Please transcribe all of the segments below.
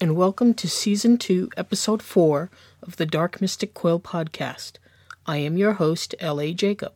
and welcome to Season 2, Episode 4 of the Dark Mystic Quill podcast. I am your host, L.A. Jacob.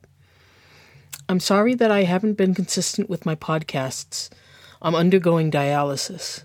I'm sorry that I haven't been consistent with my podcasts. I'm undergoing dialysis.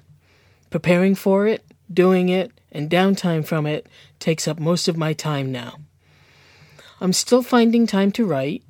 Preparing for it, doing it, and downtime from it takes up most of my time now. I'm still finding time to write.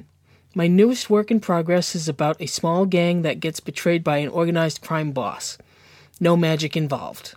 My newest work in progress is about a small gang that gets betrayed by an organized crime boss. No magic involved.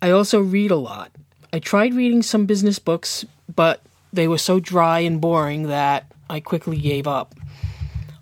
I also read a lot. I tried reading some business books, but they were so dry and boring that I quickly gave up.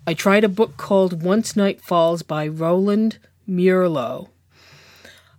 I tried a book called Once Night Falls by Roland Murlo.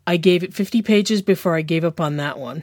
I gave it 50 pages before I gave up on that one.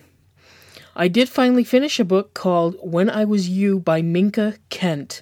I did finally finish a book called When I Was You by Minka Kent.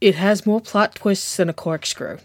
It has more plot twists than a corkscrew.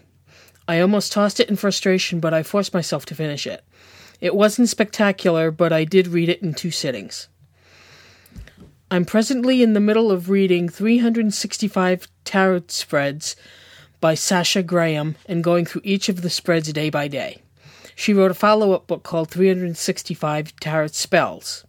I almost tossed it in frustration, but I forced myself to finish it. It wasn't spectacular, but I did read it in two sittings. I'm presently in the middle of reading 365 tarot spreads by Sasha Graham and going through each of the spreads day by day. She wrote a follow up book called 365 Tarot Spells.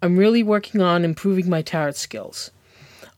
I'm really working on improving my tarot skills.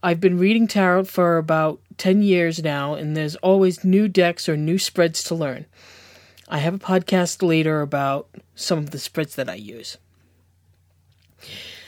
I've been reading tarot for about 10 years now, and there's always new decks or new spreads to learn. I have a podcast later about some of the spreads that I use.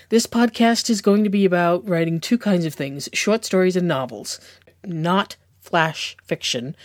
This podcast is going to be about writing two kinds of things short stories and novels, not flash fiction.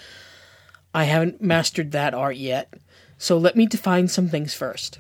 I haven't mastered that art yet, so let me define some things first.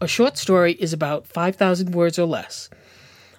A short story is about 5,000 words or less.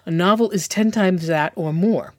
A novel is 10 times that or more.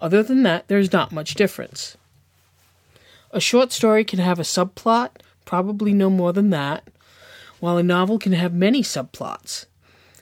Other than that, there's not much difference. A short story can have a subplot, probably no more than that, while a novel can have many subplots.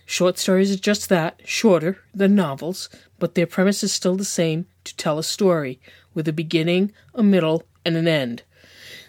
Short stories are just that, shorter than novels, but their premise is still the same to tell a story, with a beginning, a middle, and an end.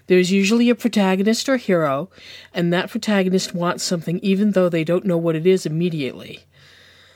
There is usually a protagonist or hero, and that protagonist wants something even though they don't know what it is immediately.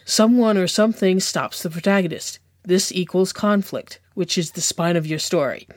Someone or something stops the protagonist. This equals conflict, which is the spine of your story.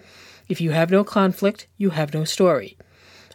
If you have no conflict, you have no story.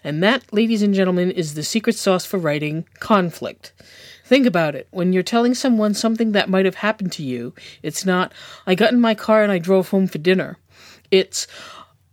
And that, ladies and gentlemen, is the secret sauce for writing conflict. Think about it. When you're telling someone something that might have happened to you, it's not, I got in my car and I drove home for dinner. It's,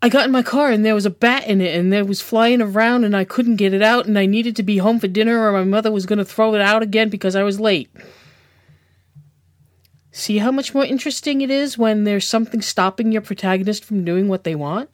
I got in my car and there was a bat in it and there was flying around and I couldn't get it out and I needed to be home for dinner or my mother was going to throw it out again because I was late. See how much more interesting it is when there's something stopping your protagonist from doing what they want?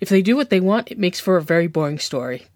If they do what they want, it makes for a very boring story.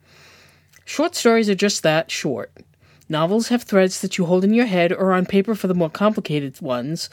Short stories are just that short. Novels have threads that you hold in your head or on paper for the more complicated ones,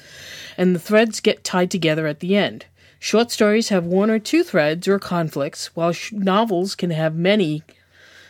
and the threads get tied together at the end. Short stories have one or two threads or conflicts, while sh- novels can have many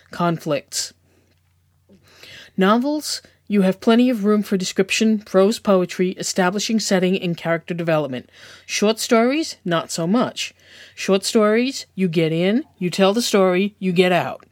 conflicts. Novels you have plenty of room for description, prose poetry, establishing setting, and character development. Short stories, not so much. Short stories, you get in, you tell the story, you get out.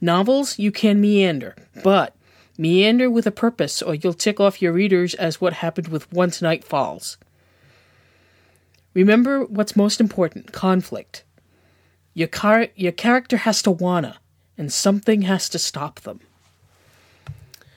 Novels, you can meander, but meander with a purpose, or you'll tick off your readers as what happened with Once Night Falls. Remember what's most important conflict. Your, car- your character has to wanna, and something has to stop them.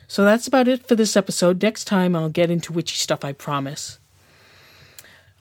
So that's about it for this episode. Next time I'll get into witchy stuff, I promise.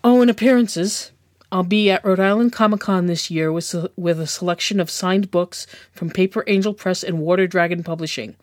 Oh, and appearances. I'll be at Rhode Island Comic Con this year with, with a selection of signed books from Paper Angel Press and Water Dragon Publishing.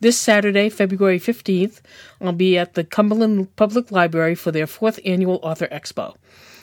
This Saturday, February 15th, I'll be at the Cumberland Public Library for their fourth annual Author Expo.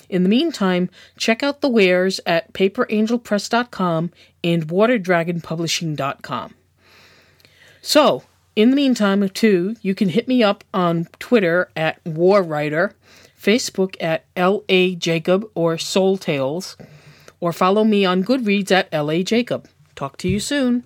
In the meantime, check out the wares at paperangelpress.com and waterdragonpublishing.com. So, in the meantime, too, you can hit me up on Twitter at WarWriter, Facebook at L.A. Jacob or Soul Tales, or follow me on Goodreads at L.A. Jacob. Talk to you soon.